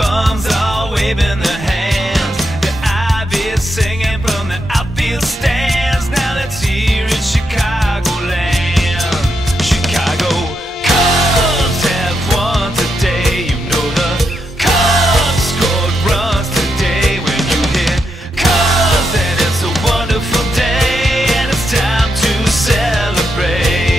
bums all waving their hands.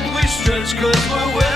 we stretch cause we're with